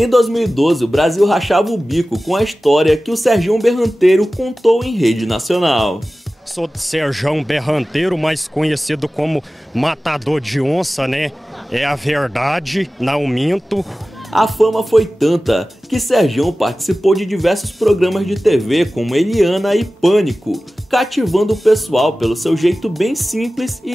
Em 2012, o Brasil rachava o bico com a história que o Sergião Berranteiro contou em rede nacional. Sou de Serjão Berranteiro, mais conhecido como Matador de Onça, né? É a verdade, não minto. A fama foi tanta que Sergião participou de diversos programas de TV como Eliana e Pânico, cativando o pessoal pelo seu jeito bem simples e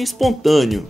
espontâneo.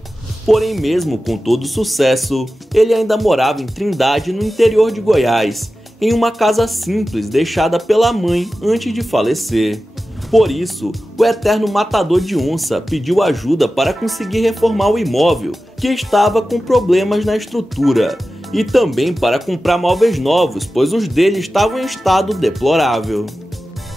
Porém, mesmo com todo o sucesso, ele ainda morava em Trindade, no interior de Goiás, em uma casa simples deixada pela mãe antes de falecer. Por isso, o eterno matador de onça pediu ajuda para conseguir reformar o imóvel, que estava com problemas na estrutura, e também para comprar móveis novos, pois os dele estavam em estado deplorável.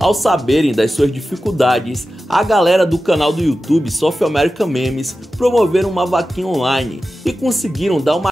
Ao saberem das suas dificuldades, a galera do canal do YouTube Soft American Memes promoveram uma vaquinha online e conseguiram dar uma